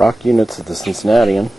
Rock units of the Cincinnatian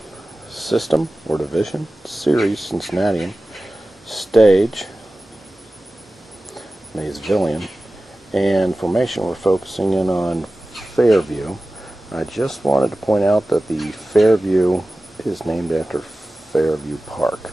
system or division, series Cincinnatian, stage, Maysvillian, and formation we're focusing in on Fairview. I just wanted to point out that the Fairview is named after Fairview Park,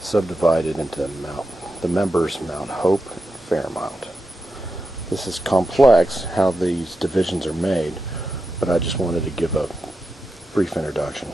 subdivided into Mount, the members Mount Hope and Fairmount. This is complex how these divisions are made, but I just wanted to give a brief introduction.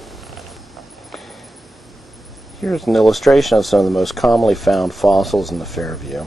Here's an illustration of some of the most commonly found fossils in the Fairview.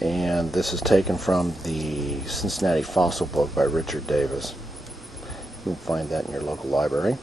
And this is taken from the Cincinnati Fossil Book by Richard Davis. You can find that in your local library.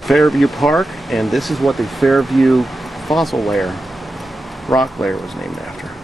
Fairview Park, and this is what the Fairview fossil layer, rock layer, was named after.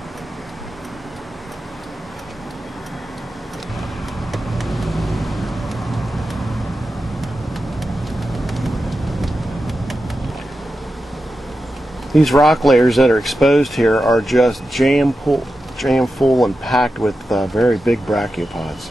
These rock layers that are exposed here are just jam, full, jam full and packed with uh, very big brachiopods.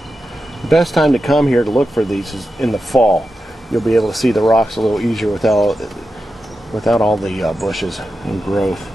The best time to come here to look for these is in the fall. You'll be able to see the rocks a little easier without, without all the uh, bushes and growth.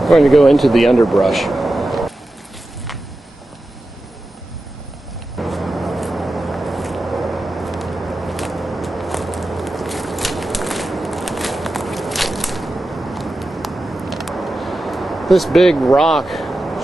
I'm going to go into the underbrush. This big rock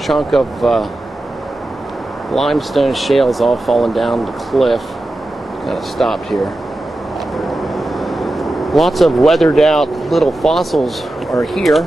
chunk of uh, limestone shales all falling down the cliff. Kind of stopped here. Lots of weathered out little fossils are here.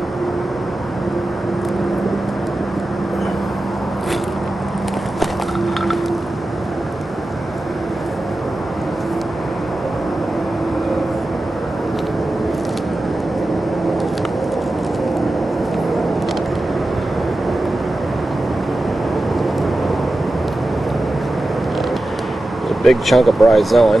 Big chunk of bryozoan.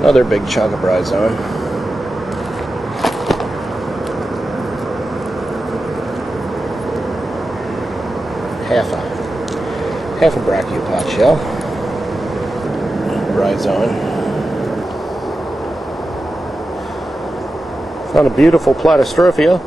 Another big chunk of bryozoan. Half a half a brachiopod shell. Bryozoan. Found a beautiful Platystrophia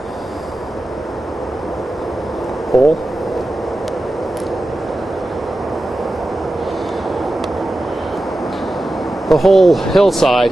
whole. The whole hillside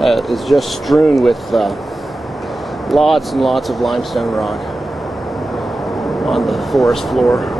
uh, is just strewn with uh, lots and lots of limestone rock on the forest floor.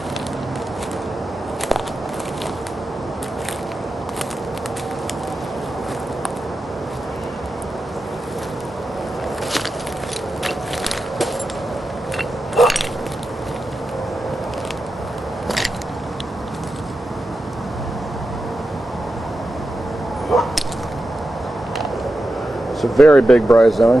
It's a very big bryozoan.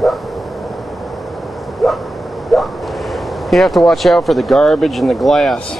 You have to watch out for the garbage and the glass.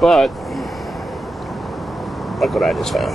But, look what I just found.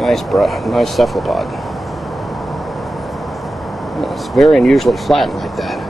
Nice, bro. nice cephalopod. It's very unusually flattened like that.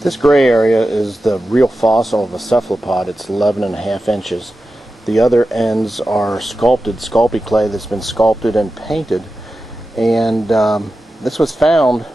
This gray area is the real fossil of a cephalopod. It's 11 and a half inches. The other ends are sculpted Sculpey clay that's been sculpted and painted. And um, this was found,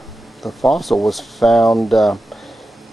the fossil was found uh,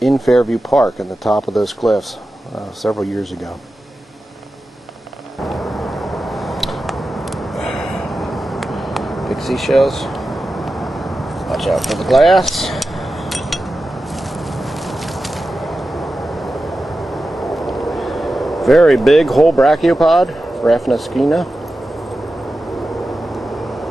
in Fairview Park in the top of those cliffs uh, several years ago. Big seashells. Watch out for the glass. Very big whole brachiopod, Rafinesquina.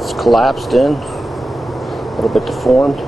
It's collapsed in, a little bit deformed.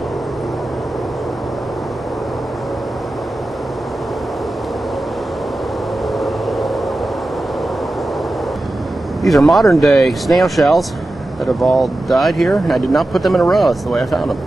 These are modern day snail shells. that have all died here, and I did not put them in a row. That's the way I found them.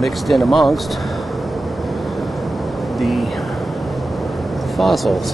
Mixed in amongst the fossils.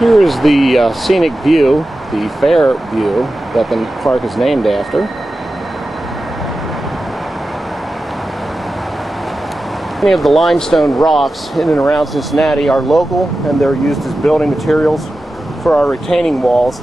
Here is the uh, scenic view, the fair view that the park is named after. Many of the limestone rocks in and around Cincinnati are local and they're used as building materials for our retaining walls.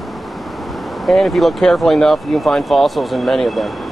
And if you look carefully enough, you can find fossils in many of them.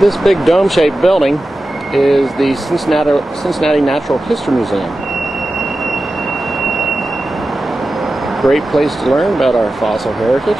This big dome-shaped building is the Cincinnati, Cincinnati Natural History Museum. Great place to learn about our fossil heritage.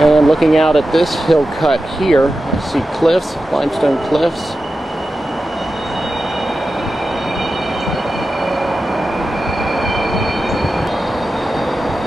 And looking out at this hill cut here, I see cliffs, limestone cliffs.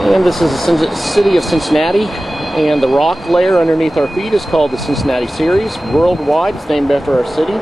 And this is the city of Cincinnati, and the rock layer underneath our feet is called the Cincinnati Series. Worldwide, it's named after our city.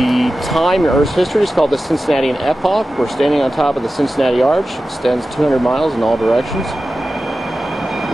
The time in Earth's history is called the Cincinnatian Epoch. We're standing on top of the Cincinnati Arch. It extends 200 miles in all directions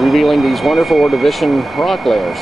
revealing these wonderful Ordovician rock layers.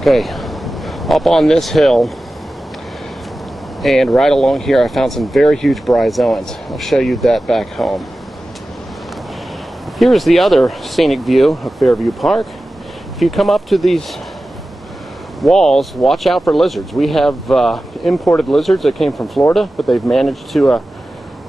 Okay, up on this hill and right along here I found some very huge bryozoans. I'll show you that back home. Here's the other scenic view of Fairview Park. If you come up to these walls, watch out for lizards. We have uh, imported lizards that came from Florida, but they've managed to uh,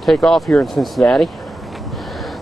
take off here in Cincinnati.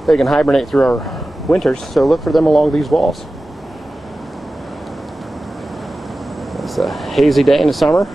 They can hibernate through our winters, so look for them along these walls. It's a hazy day in the summer.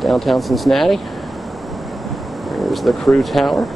Downtown Cincinnati. There's the Carew Tower.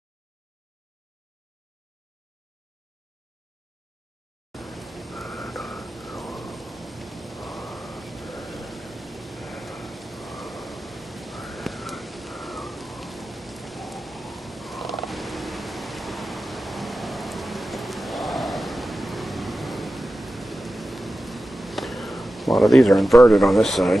Lot of these are inverted on this side.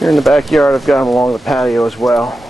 Here in the backyard I've got them along the patio as well.